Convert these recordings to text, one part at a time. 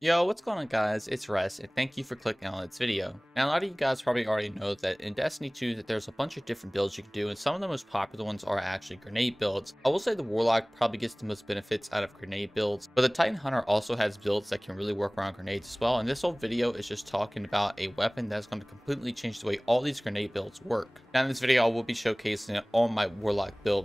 Yo, what's going on guys? It's Res, and thank you for clicking on this video. Now, a lot of you guys probably already know that in Destiny 2 that there's a bunch of different builds you can do, and some of the most popular ones are actually grenade builds. I will say the Warlock probably gets the most benefits out of grenade builds, but the Titan Hunter also has builds that can really work around grenades as well, and this whole video is just talking about a weapon that's going to completely change the way all these grenade builds work. Now, in this video, I will be showcasing it on my Warlock build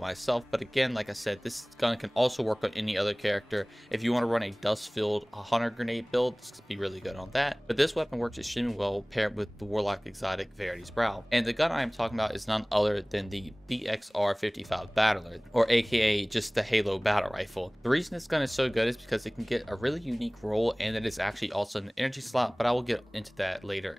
myself, but again, like I said, this gun can also work on any other character. If you want to run a Duskfield Hunter grenade build, this could be really good on that. But this weapon works extremely well paired with the Warlock Exotic Verity's Brow. And the gun I am talking about is none other than the BXR-55 Battler, or aka just the Halo Battle Rifle. The reason this gun is so good is because it can get a really unique roll and it is actually also an energy slot, but I will get into that later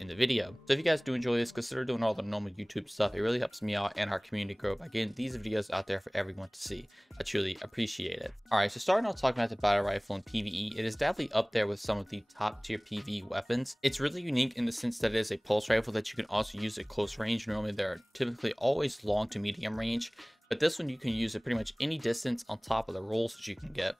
in the video. So if you guys do enjoy this, consider doing all the normal YouTube stuff. It really helps me out and our community grow by getting these videos out there for everyone to see. I truly appreciate it. Alright, so starting off talking about the battle rifle in PvE, it is definitely up there with some of the top tier PvE weapons. It's really unique in the sense that it is a pulse rifle that you can also use at close range. Normally they're typically always long to medium range, but this one you can use at pretty much any distance on top of the rolls that you can get.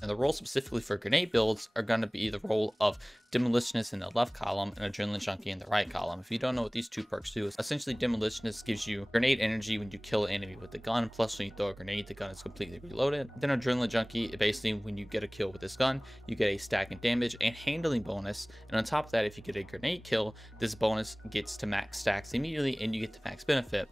And the rolls specifically for grenade builds are going to be the roll of Demolitionist in the left column and Adrenaline Junkie in the right column. If you don't know what these two perks do, essentially Demolitionist gives you grenade energy when you kill an enemy with the gun, plus when you throw a grenade, the gun is completely reloaded. Then Adrenaline Junkie, basically when you get a kill with this gun, you get a stacking damage and handling bonus. And on top of that, if you get a grenade kill, this bonus gets to max stacks immediately and you get the max benefit.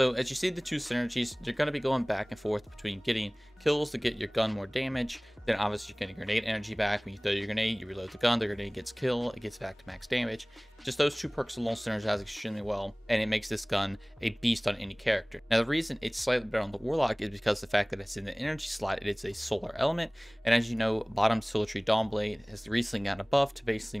So as you see the two synergies, you're going to be going back and forth between getting kills to get your gun more damage. Then obviously you're getting grenade energy back. When you throw your grenade, you reload the gun, the grenade gets kill, it gets back to max damage. Just those two perks alone synergize extremely well, and it makes this gun a beast on any character. Now the reason it's slightly better on the Warlock is because the fact that it's in the energy slot, it is a solar element. And as you know, bottom Tree Dawnblade has recently gotten a buff to basically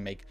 make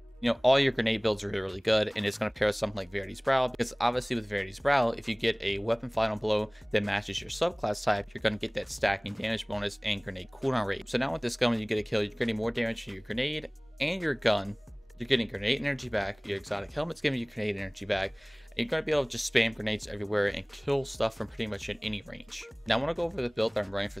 you know, all your grenade builds are really, really good, and it's going to pair with something like Verity's Brow, because obviously with Verity's Brow, if you get a weapon final blow that matches your subclass type, you're going to get that stacking damage bonus and grenade cooldown rate. So now with this gun, when you get a kill, you're getting more damage to your grenade and your gun. You're getting grenade energy back, your exotic helmet's giving you grenade energy back, you're going to be able to just spam grenades everywhere and kill stuff from pretty much in any range. Now I want to go over the build that I'm running for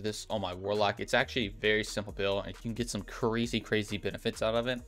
this on my Warlock. It's actually a very simple build and you can get some crazy, crazy benefits out of it.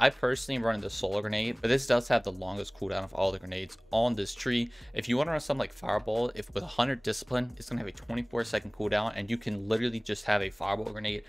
I personally running the solar grenade, but this does have the longest cooldown of all the grenades on this tree. If you want to run something like fireball, if with 100 discipline, it's going to have a 24 second cooldown and you can literally just have a fireball grenade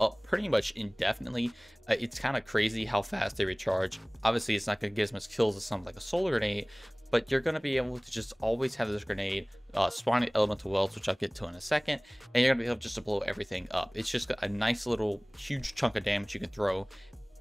up pretty much indefinitely. Uh, it's kind of crazy how fast they recharge. Obviously, it's not going to get as much kills as something like a solar grenade, but you're going to be able to just always have this grenade uh, spawning elemental wells, which I'll get to in a second, and you're going to be able just to blow everything up. It's just a nice little huge chunk of damage you can throw,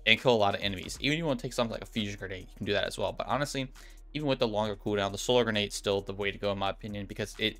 and kill a lot of enemies. Even if you want to take something like a fusion grenade, you can do that as well. But honestly, even with the longer cooldown, the solar grenade is still the way to go in my opinion because it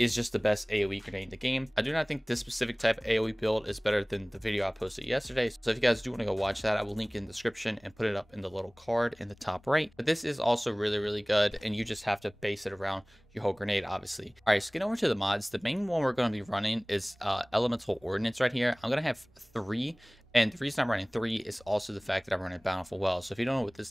is just the best AoE grenade in the game. I do not think this specific type of AoE build is better than the video I posted yesterday. So if you guys do want to go watch that, I will link in the description and put it up in the little card in the top right. But this is also really, really good. And you just have to base it around your whole grenade, obviously. All right, so get over to the mods. The main one we're going to be running is uh, Elemental Ordnance right here. I'm going to have three and the reason I'm running three is also the fact that I'm running Bountiful Wells. So if you don't know what this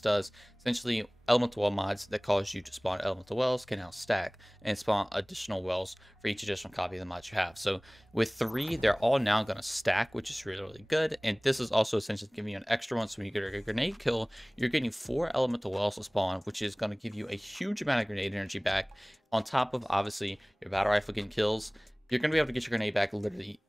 does, essentially elemental well mods that cause you to spawn elemental wells can now stack and spawn additional wells for each additional copy of the mod you have. So with three, they're all now going to stack, which is really, really good. And this is also essentially giving you an extra one. So when you get a grenade kill, you're getting four elemental wells to spawn, which is going to give you a huge amount of grenade energy back on top of obviously your battle rifle getting kills. You're going to be able to get your grenade back literally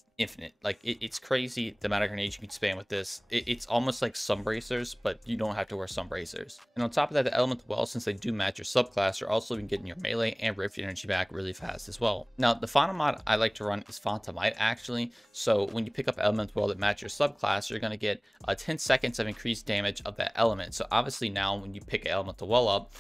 infinite. Like it, it's crazy the amount of grenades you can spam with this. It, it's almost like Sunbracers, but you don't have to wear Sunbracers. And on top of that, the elemental well, since they do match your subclass, you're also been getting your melee and rift energy back really fast as well. Now, the final mod I like to run is Font of Might actually. So when you pick up elemental well that match your subclass, you're going to get uh, 10 seconds of increased damage of that element. So obviously now when you pick elemental well up,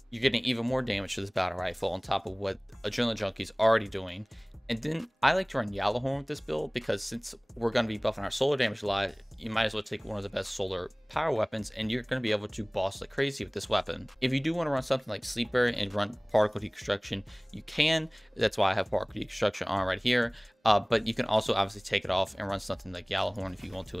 you're getting even more damage to this battle rifle on top of what Adrenaline Junkie is already doing. And then I like to run Gjallarhorn with this build because since we're going to be buffing our solar damage a lot, you might as well take one of the best solar power weapons and you're going to be able to boss like crazy with this weapon. If you do want to run something like Sleeper and run Particle Deconstruction, you can. That's why I have Particle Deconstruction on right here. Uh, but you can also obviously take it off and run something like Gjallarhorn if you want to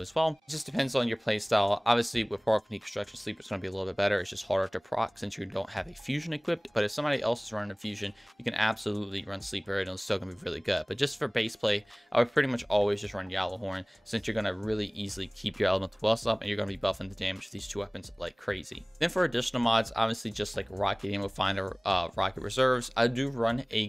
as well. It just depends on your playstyle. Obviously, with Particle Deconstruction, Sleeper is going to be a little bit better. It's just harder to proc since you don't have a Fusion equipped. But if somebody else is running a Fusion, you can absolutely run Sleeper and it's still going to be really good. But just for base play, I would pretty much always just run Gjallarhorn Gjallarhorn, since you're going to really easily keep your elemental wells up and you're going to be buffing the damage of these two weapons like crazy. Then for additional mods, obviously just like Rocket Ammo Finder, uh, Rocket Reserves, I do run a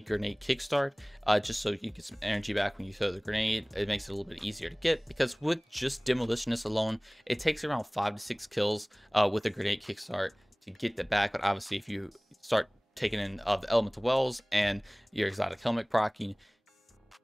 grenade kickstart uh, just so you get some energy back when you throw the grenade. It makes it a little bit easier to get because with just Demolitionist alone, it takes around five to six kills uh, with a grenade kickstart to get that back. But obviously, if you start taking in uh, the elemental wells and your exotic helmet procking,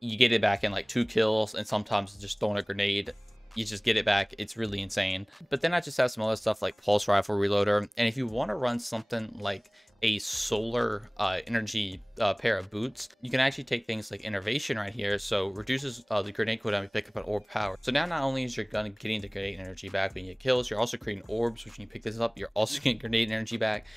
you get it back in like two kills and sometimes just throwing a grenade you just get it back. It's really insane. But then i just have some other stuff like pulse rifle reloader. And if you want to run something like a solar uh, energy uh, pair of boots, you can actually take things like innervation right here. So reduces uh, the grenade cooldown you pick up an orb power. So now not only is your gun getting the grenade energy back when you get kills, you're also creating orbs, which when you pick this up, you're also getting grenade energy back.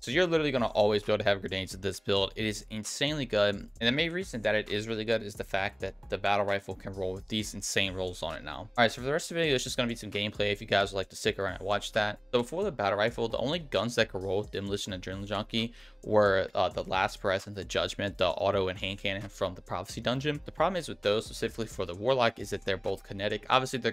So you're literally going to always be able to have grenades with this build. It is insanely good. And the main reason that it is really good is the fact that the battle rifle can roll with these insane rolls on it now. All right, so for the rest of the video, it's just going to be some gameplay if you guys would like to stick around and watch that. So before the battle rifle, the only guns that can roll with Demolition Adrenaline Junkie were uh, the Last Breath and the Judgment, the auto and hand cannon from the Prophecy Dungeon. The problem is with those, specifically for the Warlock, is that they're both kinetic. Obviously, they're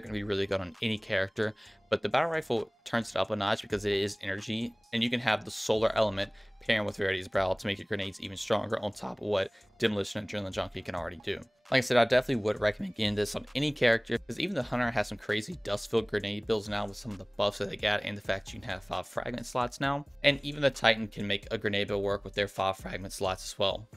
going to be really good on any character, but the Battle Rifle turns it up a notch because it is energy, and you can have the solar element pairing with Verity's Brow to make your grenades even stronger on top of what Demolition and Adrenaline Junkie can already do. Like I said, I definitely would recommend getting this on any character because even the Hunter has some crazy Duskfield grenade builds now with some of the buffs that they got and the fact you can have five fragment slots now. And even the Titan can make a grenade build work with their five fragment slots as well.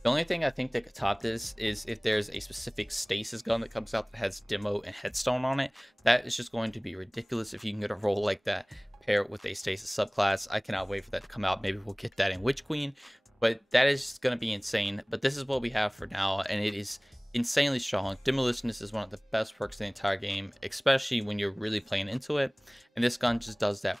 The only thing I think that could top this is if there's a specific stasis gun that comes out that has demo and headstone on it. That is just going to be ridiculous if you can get a roll like that pair it with a stasis subclass. I cannot wait for that to come out. Maybe we'll get that in Witch Queen, but that is going to be insane. But this is what we have for now, and it is insanely strong. Demolitionist is one of the best perks in the entire game, especially when you're really playing into it, and this gun just does that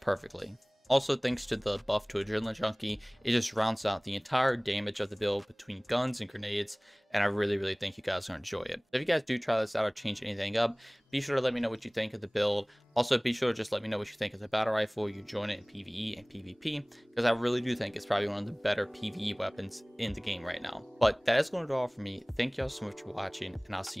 perfectly. Also, thanks to the buff to Adrenaline Junkie, it just rounds out the entire damage of the build between guns and grenades, and I really, really think you guys are going to enjoy it. If you guys do try this out or change anything up, be sure to let me know what you think of the build. Also, be sure to just let me know what you think of the battle rifle. You join it in PvE and PvP, because I really do think it's probably one of the better PvE weapons in the game right now. But that is going to do all for me. Thank y'all so much for watching, and I'll see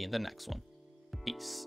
you in the next one. Peace.